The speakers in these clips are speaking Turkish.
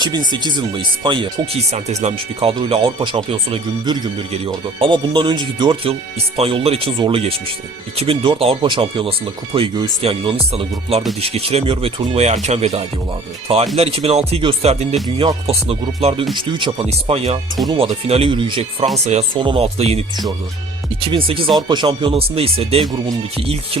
2008 yılında İspanya çok iyi sentezlenmiş bir kadroyla Avrupa Şampiyonası'na gümbür gümbür geliyordu. Ama bundan önceki 4 yıl İspanyollar için zorlu geçmişti. 2004 Avrupa Şampiyonası'nda kupayı göğüsleyen Yunanistan'a gruplarda diş geçiremiyor ve turnuvaya erken veda ediyorlardı. Tarihler 2006'yı gösterdiğinde Dünya Kupası'nda gruplarda 3'te 3 yapan İspanya, turnuvada finale yürüyecek Fransa'ya son 16'da yenik düşüyordu. 2008 Avrupa Şampiyonası'nda ise D grubundaki ilk iki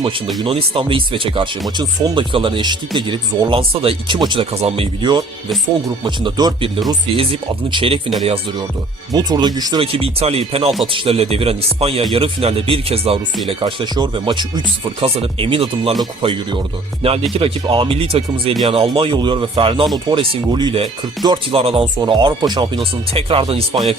maçında Yunanistan ve İsveç'e karşı maçın son dakikalarına eşitlikle girip zorlansa da iki maçı da kazanmayı biliyor ve son grup maçında 4-1 ile Rusya'yı ezip adını çeyrek finale yazdırıyordu. Bu turda güçlü rakibi İtalya'yı penaltı atışlarıyla deviren İspanya yarı finalde bir kez daha Rusya ile karşılaşıyor ve maçı 3-0 kazanıp emin adımlarla kupaya yürüyordu. Finaldeki rakip A milli takımımızı eleyen Almanya oluyor ve Fernando Torres'in golüyle 44 yıl aradan sonra Avrupa Şampiyonası'nı tekrardan İspanya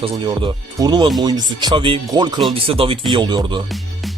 kazanıyordu. Turnuvanın oyuncusu Xavi, gol kralı ise David Villa oluyordu.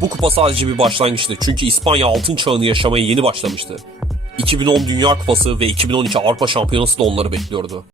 Bu kupa sadece bir başlangıçtı çünkü İspanya altın çağını yaşamaya yeni başlamıştı. 2010 Dünya Kupası ve 2012 Avrupa Şampiyonası da onları bekliyordu.